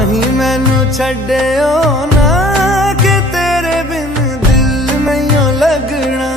ਮਾਹੀ ਮੈਨੂੰ ਛੱਡਿਓ ਨਾ, ਕਿ ਤੇਰੇ ਬਿਨ ਦਿਲ ਨਹੀਂ ਲੱਗਣਾ।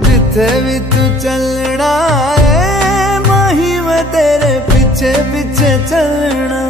ਜਿੱਥੇ ਵੀ ਤੂੰ ਚੱਲਣਾ ਏ, ਮਾਹੀ ਮੈਂ ਤੇਰੇ ਪਿੱਛੇ ਪਿੱਛੇ ਚੱਲਣਾ।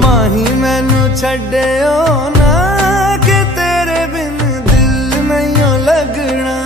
ਮਾਹੀ ਮੈਨੂੰ ਛੱਡਿਓ ਨਾ, ਕਿ ਤੇਰੇ ਬਿਨ ਦਿਲ ਨਹੀਂ ਲੱਗਣਾ।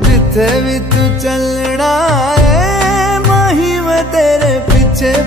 ਜਿੱਥੇ ਵੀ ਤੂੰ ਚੱਲਣਾ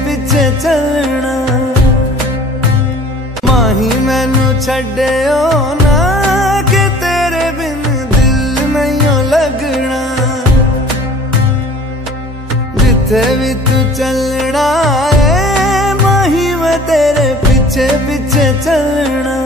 ਪਿੱਛੇ ਚੱਲਣਾ। ਮਾਹੀ ਮੈਨੂੰ ਛੱਡਿਓ ਨਾ, ਕਿ ਤੇਰੇ ਬਿਨ ਦਿਲ ਨਹੀਂ ਲੱਗਣਾ। ਜਿੱਥੇ ਵੀ ਤੂੰ ਚੱਲਣਾ ਏ, ਮਾਹੀ ਮੈਂ ਤੇਰੇ ਪਿੱਛੇ ਪਿੱਛੇ ਚੱਲਣਾ।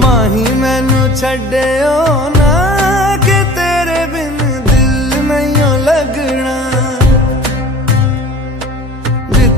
ਮਾਹੀ ਮੈਨੂੰ ਛੱਡਿਓ ਨਾ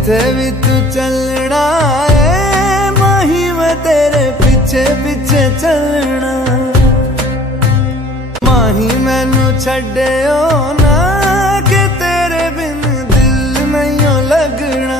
ਜਿੱਥੇ ਵੀ ਤੂੰ ਚੱਲਣਾ ਏ ਮਾਹੀ ਮੈਂ ਤੇਰੇ ਪਿੱਛੇ ਪਿੱਛੇ ਚੱਲਣਾ। ਮਾਹੀ ਮੈਨੂੰ ਛੱਡਿਓ ਨਾ, ਕਿ ਤੇਰੇ ਬਿਨ ਦਿਲ ਨਹੀਂ ਲੱਗਣਾ।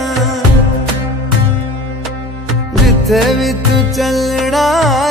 ਜਿੱਥੇ ਵੀ ਤੂੰ ਚੱਲਣਾ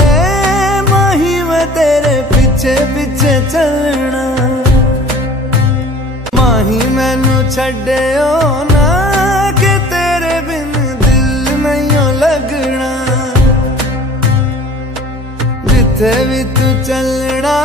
ਏ ਮਾਹੀ ਮੈਂ ਤੇਰੇ ਪਿੱਛੇ ਪਿੱਛੇ ਚੱਲਣਾ। ਮਾਹੀ ਮੈਨੂੰ ਛੱਡਿਓ ਨਾ ਜਿੱਥੇ ਵੀ ਤੂੰ ਚੱਲਣਾ